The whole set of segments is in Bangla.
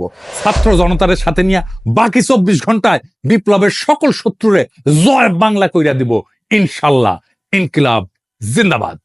দেব। ছাত্র জনতার সাথে নিয়ে বাকি চব্বিশ ঘন্টায় বিপ্লবের সকল শত্রুরে জয় বাংলা কইরা দিব ইনশাল্লাহ। ইনকিলাব জিন্দাবাদ।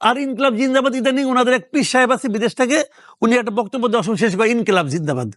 আর ইনকলাব জিন্দাবাদ ইদানিং ওনাদের এক পীর সাহেব আছে বিদেশ থেকে উনি একটা বক্তব্য সময় শেষ করে ইনকলাব জিন্দাবাদ।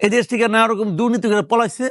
এই দেশ থেকে নানা রকম দুর্নীতি করে পলাইছে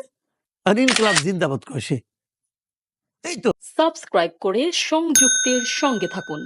আর ইনকলাব জিন্দাবাদ সে। এই তো। সাবস্ক্রাইব করে সংযুক্তের সঙ্গে থাকুন।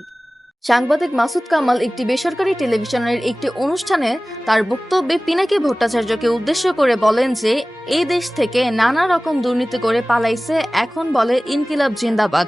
সাংবাদিক মাসুদ কামাল একটি বেসরকারি টেলিভিশনের একটি অনুষ্ঠানে তার বক্তব্যে পিনাকি ভট্টাচার্যকে উদ্দেশ্য করে বলেন যে এই দেশ থেকে নানা রকম দুর্নীতি করে পালাইছে, এখন বলে ইনকিলাব জিন্দাবাদ।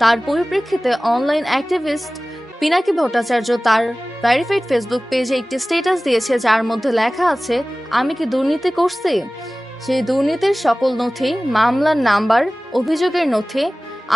তার পরিপ্রেক্ষিতে অনলাইন অ্যাক্টিভিস্ট পিনাকি ভট্টাচার্য তার ভ্যারিফাইড ফেসবুক পেজে একটি স্ট্যাটাস দিয়েছে, যার মধ্যে লেখা আছে, আমি কি দুর্নীতি করছি? সেই দুর্নীতির সকল নথি, মামলার নাম্বার, অভিযোগের নথি,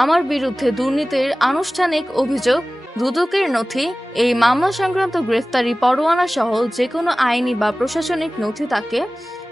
আমার বিরুদ্ধে দুর্নীতির আনুষ্ঠানিক অভিযোগ দুদকের নথি, এই মামলা সংক্রান্ত গ্রেফতারি পরোয়ানা সহ যে কোনো আইনি বা প্রশাসনিক নথি তাকে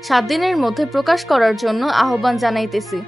সাত দিনের মধ্যে প্রকাশ করার জন্য আহ্বান জানাইতেছি।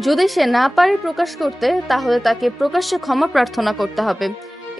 যদি সে না পারে প্রকাশ করতে, তাহলে তাকে প্রকাশ্যে ক্ষমা প্রার্থনা করতে হবে।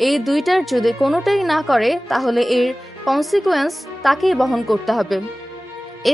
এই দুইটার যদি কোনোটাই না করে, তাহলে এর কনসিকুয়েন্স তাকেই বহন করতে হবে।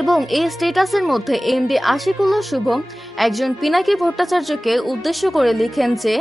এবং এই স্টেটাসের মধ্যে এমডি আশিকুল্লাহ শুভম, একজন পিনাকি ভট্টাচার্যকে উদ্দেশ্য করে লিখেন যে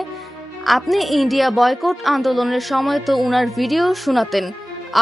আপনি ইন্ডিয়া বয়কট আন্দোলনের সময় তো উনার ভিডিও শোনাতেন,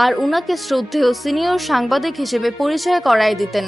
আর উনাকে শ্রদ্ধেয় সিনিয়র সাংবাদিক হিসেবে পরিচয় করায় দিতেন।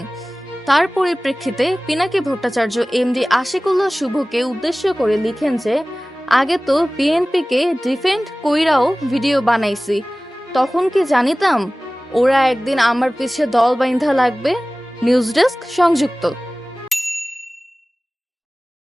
তার পরিপ্রেক্ষিতে পিনাকি ভট্টাচার্য এমডি আশিকুল্লাহ শুভকে উদ্দেশ্য করে লিখেন যে, আগে তো বিএনপিকে ডিফেন্ড কইরাও ভিডিও বানাইছি, তখন কি জানিতাম? ওরা একদিন আমার পিছে দল বাইন্ধা লাগবে? নিউজ ডেস্ক সংযুক্ত।